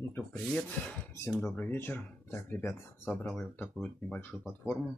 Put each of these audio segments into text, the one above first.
YouTube, привет! Всем добрый вечер. Так, ребят, собрал я вот такую вот небольшую платформу.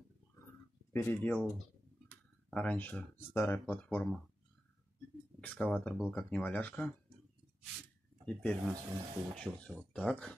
Переделал. А раньше старая платформа. Экскаватор был как неваляшка. Теперь у нас он получился вот так.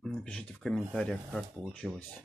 Напишите в комментариях, как получилось.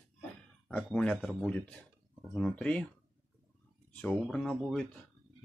Аккумулятор будет внутри. Все убрано будет.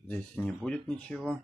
Здесь не будет ничего.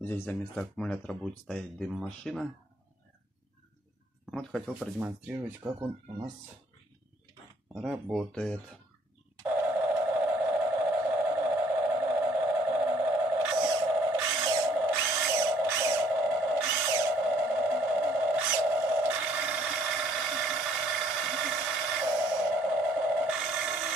Здесь за место аккумулятора будет стоять дым-машина. Вот хотел продемонстрировать, как он у нас работает.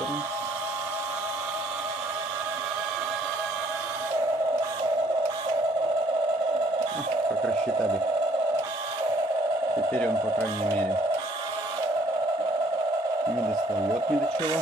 сторону. Как рассчитали. Теперь он, по крайней мере, не достает ни до чего.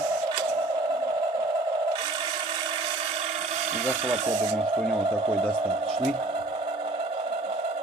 Захват, я думаю, что у него такой достаточный.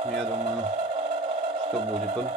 Я думаю, что будет он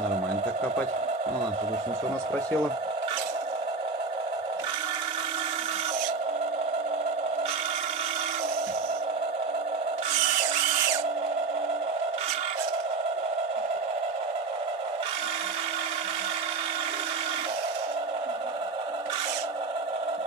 нормально так копать. Ну, наша гусеница у нас просела.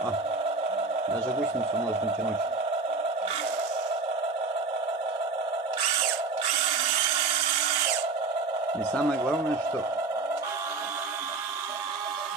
А, даже гусеницу можно тянуть. И самое главное, что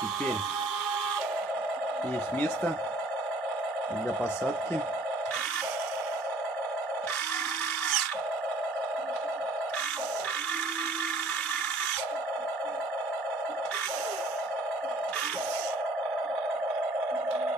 теперь есть место для посадки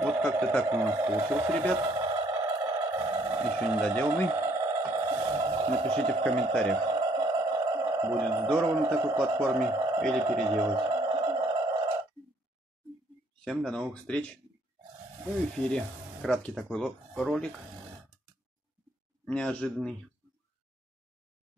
Вот как-то так у нас получился, ребят. Еще не доделанный. Напишите в комментариях, будет здорово на такой платформе или переделать. Всем до новых встреч в эфире. Краткий такой ролик. Неожиданный.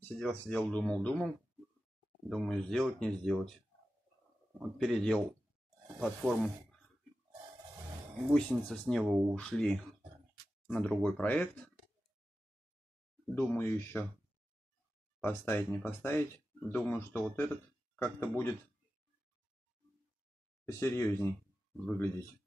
Сидел, сидел, думал, думал. Думаю, сделать, не сделать. Вот переделал платформу гусеницы с него ушли на другой проект. Думаю еще поставить, не поставить. Думаю, что вот этот как-то будет посерьезней выглядеть.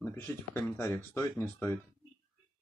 Напишите в комментариях, стоит, не стоит.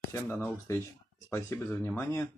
Всем до новых встреч. Спасибо за внимание.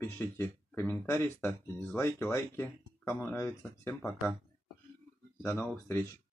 Пишите комментарии, ставьте дизлайки, лайки, кому нравится. Всем пока. До новых встреч.